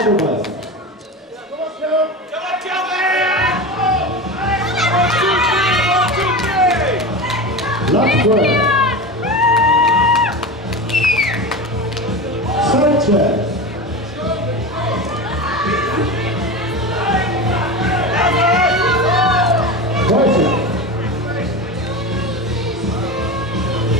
Everybody.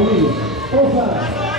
Please. Both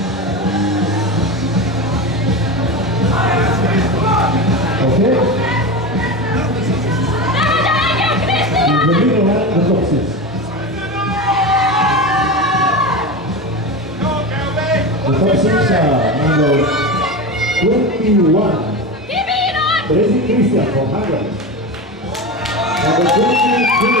Number 23,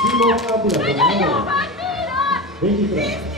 Simon Abila from Hungary. 23.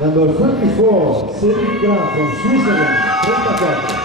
Number 24, Cedric Grant from Switzerland, 34.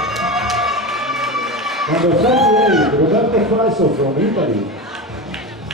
Number 38, Roberto Falso from Italy.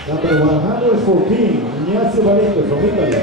Number 114, Ignazio Barreto from Italy.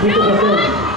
114.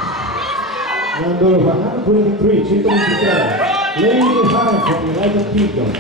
Number 123, 123, Lady Han from United Kingdom.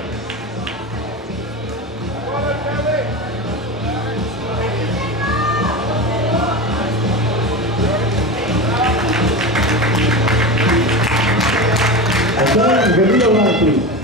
And then the.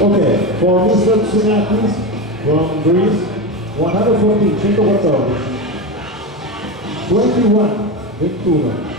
Okay, for Mr. Tsunakis from Greece, 114, 114. 21, 21.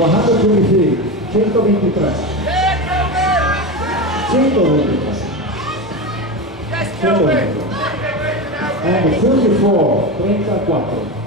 One hundred twenty-three, 123. 123. 123. And 34, 34.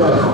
Christ.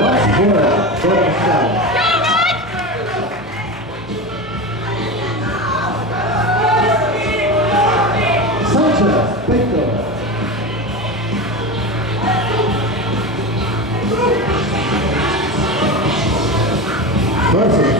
What? Perfect.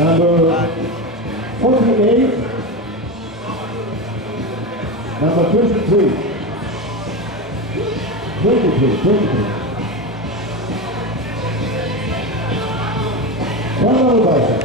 Number 48. Number 23. 23, 23. One double bicep.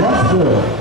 Last row.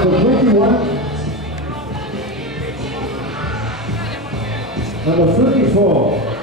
Number 21. Number 34.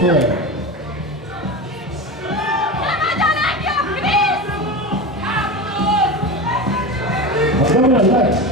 Last break.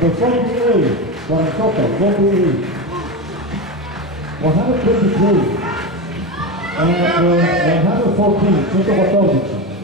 Number 48, Guanajuato, 48. 123. And uh, 114, 114.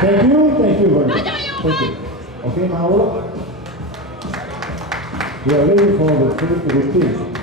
Thank you, thank you very much. Thank you. Okay, Mauro. We are ready for the first routine.